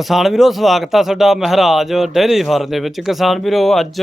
ਕਿਸਾਨ ਵੀਰੋ, ਸਵਾਗਤ ਆ ਤੁਹਾਡਾ ਮਹਾਰਾਜ ਡੇਅਰੀ ਫਾਰਮ ਦੇ ਵਿੱਚ। ਕਿਸਾਨ ਵੀਰੋ, ਅੱਜ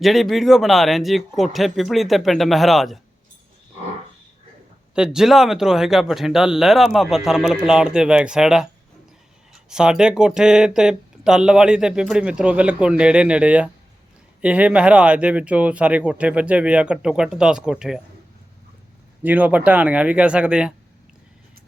ਜਿਹੜੀ ਵੀਡੀਓ ਬਣਾ ਰਹੇ ਹਾਂ ਜੀ, ਕੋਠੇ ਪਿਪਲੀ ਤੇ ਪਿੰਡ ਮਹਾਰਾਜ। ਤੇ ਜ਼ਿਲ੍ਹਾ ਮਿੱਤਰੋ, ਹੈਗਾ ਬਠਿੰਡਾ ਲਹਿਰਾ ਮਾਬਾ ਥਰਮਲ ਪਲਾਂਟ ਦੇ ਬੈਕ ਸਾਈਡ ਆ। ਸਾਡੇ ਕੋਠੇ ਤੇ ਟੱਲ ਵਾਲੀ ਤੇ ਪਿਪਲੀ ਮਿੱਤਰੋ, ਬਿਲਕੁਲ ਨੇੜੇ ਨੇੜੇ ਆ। ਇਹ ਮਹਾਰਾਜ ਦੇ ਵਿੱਚੋਂ ਸਾਰੇ ਕੋਠੇ ਵੱਜੇ ਹੋਏ ਆ ਘੱਟੋ ਘੱਟ 10 ਕੋਠੇ ਆ। ਜਿਹਨੂੰ ਆਪਾਂ ਢਾਣੀਆਂ ਵੀ ਕਹਿ ਸਕਦੇ ਆ।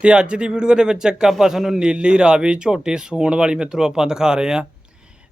ਤੇ ਅੱਜ ਦੀ ਵੀਡੀਓ ਦੇ ਵਿੱਚ ਇੱਕ ਆਪਾਂ ਤੁਹਾਨੂੰ ਨੀਲੀ ਰਾਵੀ ਝੋਟੀ ਸੂਣ ਵਾਲੀ ਮਿੱਤਰੋ ਆਪਾਂ ਦਿਖਾ ਰਹੇ ਆ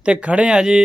ਤੇ ਖੜੇ ਆ ਜੀ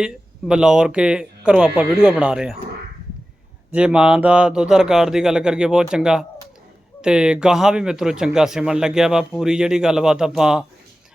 ਬਲੌਰ ਕੇ ਘਰੋਂ ਆਪਾਂ ਵੀਡੀਓ ਬਣਾ ਰਹੇ ਆ ਜੇ ਮਾਂ ਦਾ ਦੁੱਧ ਰਿਕਾਰਡ ਦੀ ਗੱਲ ਕਰੀਏ ਬਹੁਤ ਚੰਗਾ। ਤੇ ਗਾਹਾਂ ਵੀ ਮਿੱਤਰੋ ਚੰਗਾ ਸਿਮਣ ਲੱਗਿਆ ਵਾ। ਪੂਰੀ ਜਿਹੜੀ ਗੱਲਬਾਤ ਆਪਾਂ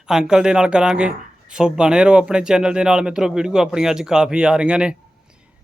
ਅੰਕਲ ਦੇ ਨਾਲ ਕਰਾਂਗੇ। ਸੋ ਬਣੇ ਰਹੋ ਆਪਣੇ ਚੈਨਲ ਦੇ ਨਾਲ ਮਿੱਤਰੋ, ਵੀਡੀਓ ਆਪਣੀਆਂ ਅੱਜ ਕਾਫੀ ਆ ਰਹੀਆਂ ਨੇ।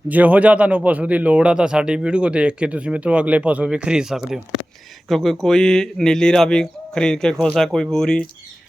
ਜਿਹੋ ਜਿਹਾ ਤੁਹਾਨੂੰ ਪਸ਼ੂ ਦੀ ਲੋੜ ਆ ਤਾਂ ਸਾਡੀ ਵੀਡੀਓ ਦੇਖ ਕੇ ਤੁਸੀਂ ਮਿੱਤਰੋ ਅਗਲੇ ਪਸ਼ੂ ਵੀ ਖਰੀਦ ਸਕਦੇ ਹੋ। ਕਿਉਂਕਿ ਕੋਈ ਨੀਲੀ ਰਾਵੀ ਖਰੀਦ ਕੇ ਖੁਸ਼, ਕੋਈ ਬੂਰੀ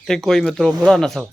ਤੇ ਕੋਈ ਮਿੱਤਰੋ ਮੁਰਾ ਨਸਲ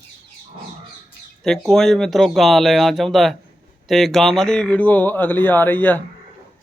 ਤੇ ਕੋਈ ਮਿੱਤਰੋ ਗਾਂ ਲੈਣਾ ਚਾਹੁੰਦਾ ਹੈ ਤੇ ਗਾਵਾਂ ਦੀ ਵੀਡੀਓ ਅਗਲੀ ਆ ਰਹੀ ਹੈ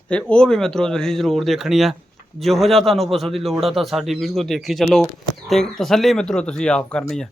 ਤੇ ਉਹ ਵੀ ਮਿੱਤਰੋ ਤੁਸੀਂ ਜ਼ਰੂਰ ਦੇਖਣੀ ਹੈ। ਜਿਹੋ ਜਿਹਾ ਤੁਹਾਨੂੰ ਪਸ਼ੂ ਦੀ ਲੋੜ ਆ ਤਾਂ ਸਾਡੀ ਵੀਡੀਓ ਦੇਖੀ ਚੱਲੋ ਤੇ ਤਸੱਲੀ ਮਿੱਤਰੋ ਤੁਸੀਂ ਆਪ ਕਰਨੀ ਹੈ।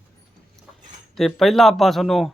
ਤੇ ਪਹਿਲਾਂ ਆਪਾਂ ਤੁਹਾਨੂੰ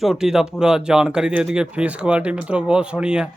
ਝੋਟੀ ਦਾ ਪੂਰਾ ਜਾਣਕਾਰੀ ਦੇ ਦਈਏ। ਫੇਸ ਕੁਆਲਿਟੀ ਮਿੱਤਰੋ ਬਹੁਤ ਸੋਹਣੀ ਹੈ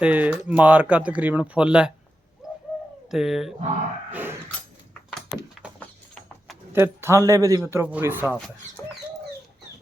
ਤੇ ਮਾਰਕਾ ਤਕਰੀਬਨ ਫੁੱਲ ਹੈ। ਤੇ ਤੇ ਥਣ ਲੇਵੇ ਦੀ ਮਿੱਤਰੋ ਪੂਰੀ ਸਾਫ਼ ਹੈ।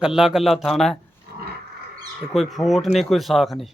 ਕੱਲਾ ਕੱਲਾ ਥਣ ਹੈ ਤੇ ਕੋਈ ਫੋਟ ਨਹੀਂ ਕੋਈ ਸਾਖ ਨਹੀਂ।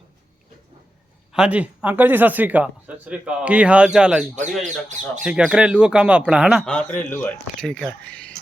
ਹਾਂਜੀ ਅੰਕਲ ਜੀ ਸਤਿ ਸ੍ਰੀ ਅਕਾਲ। ਸਤਿ ਸ੍ਰੀ ਅਕਾਲ। ਕੀ ਹਾਲ ਚਾਲ ਹੈ ਜੀ? ਵਧੀਆ ਜੀ ਡਾਕਟਰ ਸਾਹਿਬ। ਠੀਕ ਹੈ ਘਰੇਲੂ ਕੰਮ ਆਪਣਾ ਹੈ ਨਾ ਹਾਂ ਘਰੇਲੂ ਹੈ ਠੀਕ ਹੈ।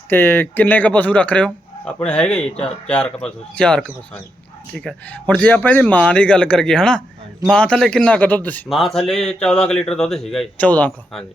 ਤੇ ਕਿੰਨੇ ਕ ਪਸ਼ੂ ਰੱਖ ਰਹੇ ਹੋ? ਆਪਣੇ ਹੈਗੇ ਜੀ ਚਾਰ ਚਾਰ ਕ ਪਸ਼ੂ। ਚਾਰ ਕ ਪਸ਼ੂ। ਹਾਂਜੀ। ਠੀਕ ਹੈ। ਹੁਣ ਜੇ ਆਪਾਂ ਇਹਦੀ ਮਾਂ ਦੀ ਗੱਲ ਕਰੀਏ ਹਨਾ। ਮਾਂ ਥੱਲੇ ਕਿੰਨਾ ਕੁ ਦੁੱਧ ਸੀ? ਮਾਂ ਥੱਲੇ 14 ਕੁ ਲੀਟਰ ਦੁੱਧ ਸੀਗਾ ਜੀ। 14 ਕ। ਹਾਂਜੀ।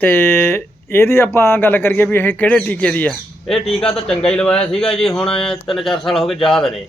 ਤੇ ਇਹਦੀ ਆਪਾਂ ਗੱਲ ਕਰੀਏ ਵੀ ਇਹ ਕਿਹੜੇ ਟੀਕੇ ਦੀ ਆ? ਇਹ ਟੀਕਾ ਤਾਂ ਚੰਗਾ ਹੀ ਲਵਾਇਆ ਸੀਗਾ ਜੀ ਹੁਣ 3-4 ਸਾਲ ਹੋ ਗਏ ਯਾਦ ਨੇ।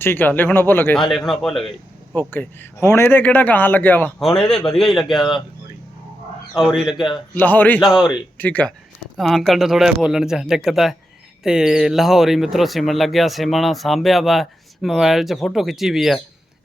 ਠੀਕ ਆ ਲਿਖਣਾ ਭੁੱਲ ਗਏ। ਹਾਂ ਲਿਖਣਾ ਭੁੱਲ ਗਏ। ਓਕੇ ਹੁਣ ਇਹਦੇ ਕਿਹੜਾ ਗਾਹਾਂ ਲੱਗਿਆ ਵਾ? ਹੁਣ ਇਹਦੇ ਵਧੀਆ ਹੀ ਲੱਗਿਆ ਦਾ ਔਰੀ ਲੱਗਿਆ। ਵਾ। ਲਾਹੌਰੀ? ਲਾਹੌਰੀ। ਠੀਕ ਆ ਅੰਕਲ ਨੂੰ ਥੋੜਾ ਬੋਲਣ ਚ ਦਿੱਕਤ ਹੈ ਤੇ ਲਾਹੌਰੀ ਮਿੱਤਰੋ ਸਿਮਣ ਲੱਗਿਆ ਸਿਮਣ ਸਾਂਭਿਆ ਵਾ ਮੋਬਾਈਲ 'ਚ ਫੋਟੋ ਖਿੱਚੀ ਵੀ ਹੈ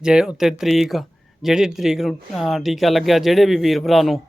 ਜੇ ਉੱਤੇ ਤਰੀਕ ਜਿਹੜੀ ਤਰੀਕ ਨੂੰ ਅਹ, ਟੀਕਾ ਲੱਗਿਆ ਜਿਹੜੇ ਵੀ ਵੀਰ ਭਰਾ ਨੂੰ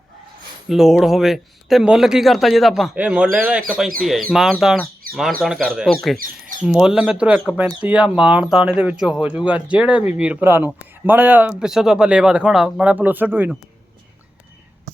ਲੋੜ ਹੋਵੇ। ਤੇ ਮੁੱਲ ਕੀ ਕਰਤਾ ਜੀ ਇਹਦਾ ਆਪਾਂ? ਇਹ ਮੁੱਲ ਇਹਦਾ 1.35 ਹੈ ਜੀ। ਮਾਨਤਾਨ ਮਾਨ ਤਾਨ ਕਰਦੇ ਆ। ਓਕੇ। ਮੁੱਲ ਮਿੱਤਰੋ 1.35 ਆ ਮਾਨਤਾਨ ਇਹਦੇ ਵਿੱਚੋਂ ਹੋ ਜਾਊਗਾ ਜਿਹੜੇ ਵੀ ਵੀਰ ਭਰਾ ਨੂੰ। ਮਾੜਾ ਜਿਹਾ ਪਿੱਛੇ ਤੋਂ ਆਪਾਂ ਲੇਵਾ ਦਿਖਾਉਣਾ ਮਾੜਾ ਪਲੋਸਰ ਟੂਈ ਨੂੰ।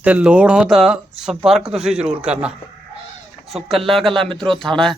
ਤੇ ਲੋੜ ਹੋ ਤਾਂ ਸੰਪਰਕ ਤੁਸੀਂ ਜ਼ਰੂਰ ਕਰਨਾ। ਸੋ ਕੱਲਾ ਕੱਲਾ ਮਿੱਤਰੋ ਥਾਣਾ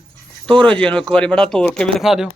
ਤੋਰੋ ਜੀ ਇਹਨੂੰ ਇੱਕ ਵਾਰੀ ਮਾੜਾ ਤੋੜ ਕੇ ਵੀ ਦਿਖਾ ਦਿਓ।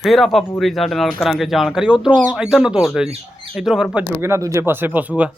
ਫਿਰ ਆਪਾਂ ਪੂਰੀ ਸਾਡੇ ਨਾਲ ਕਰਾਂਗੇ ਜਾਣਕਾਰੀ। ਉਧਰੋਂ ਇਧਰ ਨੂੰ ਤੋੜ ਦਿਓ ਜੀ। ਇਧਰੋਂ ਫਿਰ ਭੱਜੋਗੇ ਨਾ ਦੂਜੇ ਪਾਸੇ ਪਸ਼ੂ ਆ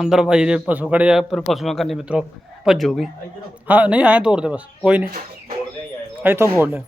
ਅੰਦਰ ਬਾਈ ਦੇ ਪਸ਼ੂ ਖੜੇ ਆ ਪਰ ਪਸ਼ੂਆਂ ਕਰਨੀ ਮਿੱਤਰੋ ਭੱਜੂਗੀ। ਹਾਂ, ਨਹੀਂ, ਐਂ ਤੋੜ ਦੇ ਬਸ, ਕੋਈ ਨਹੀਂ। ਇੱਥੋਂ ਫੋੜ ਲਿਓ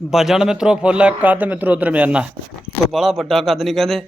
ਵਜਨ ਮਿੱਤਰੋ, ਫੁੱਲ ਹੈ, ਕੱਦ ਮਿੱਤਰੋ ਦਰਮਿਆਨਾ। ਕੋਈ ਬੜਾ ਵੱਡਾ ਕੱਦ ਨਹੀਂ ਕਹਿੰਦੇ।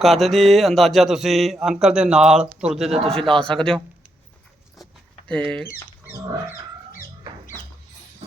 ਕੱਦ ਦੀ ਅੰਦਾਜ਼ਾ ਤੁਸੀਂ ਅੰਕਲ ਦੇ ਨਾਲ ਤੁਰਦੇ ਤੇ ਤੁਸੀਂ ਲਾ ਸਕਦੇ ਹੋ। ਤੇ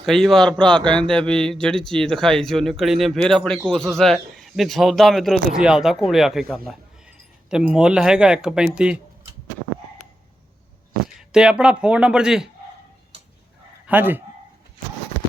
ਕਈ ਵਾਰ ਭਰਾ ਕਹਿੰਦੇ ਆ ਵੀ ਜਿਹੜੀ ਚੀਜ਼ ਦਿਖਾਈ ਸੀ ਉਹ ਨਿਕਲੀ ਨਹੀਂ, ਫਿਰ ਆਪਣੀ ਕੋਸ਼ਿਸ਼ ਹੈ ਵੀ ਸੌਦਾ ਮਿੱਤਰੋ ਤੁਸੀਂ ਆਪਦਾ ਕੋਲੇ ਆ ਕੇ ਕਰਨਾ। ਹੈ। ਤੇ ਮੁੱਲ ਹੈਗਾ 1.35 ਤੇ ਆਪਣਾ ਫੋਨ ਨੰਬਰ ਜੀ। ਹਾਂਜੀ।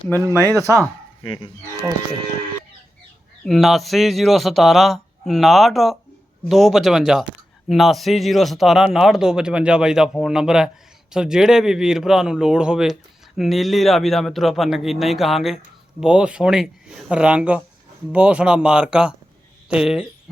ਮੈਨੂੰ ਮੈਂ ਹੀ ਦੱਸਾਂ? ਹੂੰ ਓਕੇ 79017 69255 79017 69255 ਬਾਈ ਦਾ ਫੋਨ ਨੰਬਰ ਹੈ। ਸੋ ਜਿਹੜੇ ਵੀ ਵੀਰ ਭਰਾ ਨੂੰ ਲੋੜ ਹੋਵੇ ਨੀਲੀ ਰਾਵੀ ਦਾ ਮਿੱਤਰੋ ਆਪਾਂ ਨਗੀਨਾ ਹੀ ਕਹਾਂਗੇ। ਬਹੁਤ ਸੋਹਣੀ ਰੰਗ ਬਹੁਤ ਸੋਹਣਾ ਮਾਰਕਾ ਤੇ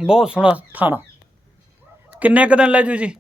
ਬਹੁਤ ਸੋਹਣਾ ਥਾਣਾ। ਕਿੰਨੇ ਕੁ ਦਿਨ ਲੈ ਜੂ ਜੀ?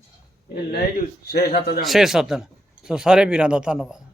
ਇਹ ਲੈ ਜੂ 6-7 ਦਿਨ। 6-7 ਦਿਨ। ਸੋ ਸਾਰੇ ਵੀਰਾਂ ਦਾ ਧੰਨਵਾਦ।